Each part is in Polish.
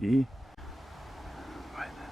i fajne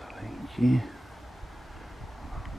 sarenki.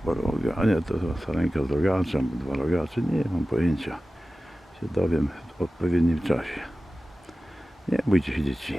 Boroga, a nie, to sarenka z rogaczem, dwa rogacze, nie mam pojęcia. Się dowiem w odpowiednim czasie. Nie bójcie się dzieci.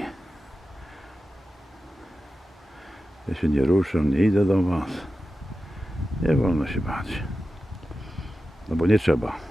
Ja się nie ruszę, nie idę do was. Nie wolno się bać. No bo nie trzeba.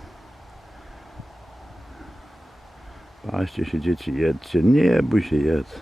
Paście się dzieci, jedźcie. Nie bój się, jedz.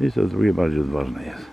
I to drugie bardziej odważne jest.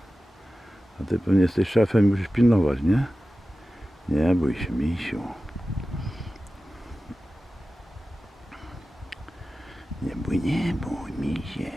A ty pewnie jesteś szefem i musisz pilnować, nie? Nie bój się, misiu. Nie bój, nie bój, misie.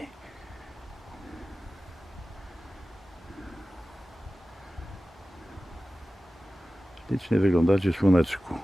Licznie wyglądacie słoneczku.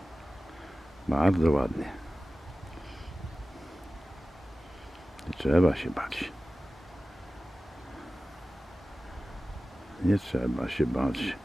Bardzo ładnie. Nie trzeba się bać. Nie trzeba się bać.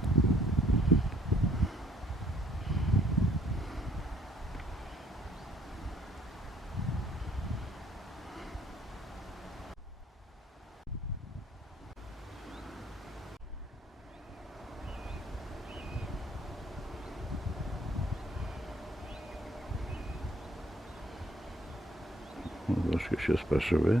No, Troszkę się speszyły.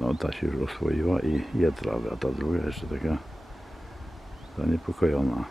No ta się już oswoiła i je trawę, a ta druga jeszcze taka zaniepokojona.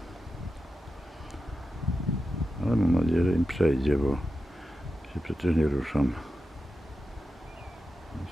Ale mam nadzieję, że im przejdzie, bo się przecież nie ruszam.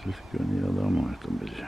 Wszystkiego nie wiadomo jak to będzie.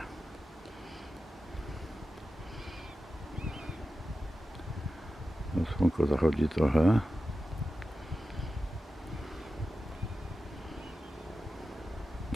No, słonko zachodzi trochę.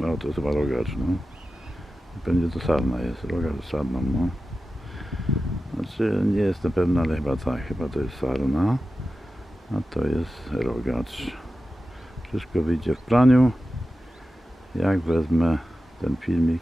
No to chyba rogacz, no. Będzie to sarna jest, rogacz z sarną, no. Znaczy nie jestem pewna, ale chyba tak, chyba to jest sarna. A to jest rogacz. Wszystko wyjdzie w praniu. Jak wezmę ten filmik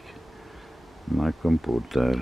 na komputer.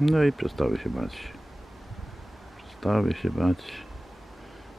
No i przestały się bać. Przestały się bać.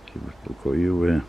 Się uspokoiły.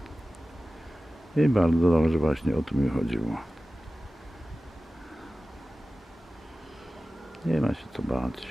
I bardzo dobrze właśnie o to mi chodziło. Nie ma się co bać.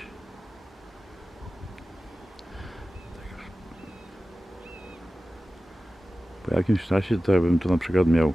Po jakimś czasie to jakbym tu na przykład miał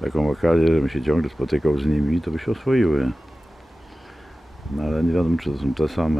taką okazję, żebym się ciągle spotykał z nimi, to by się oswoiły. No ale nie wiadomo, czy to są te same.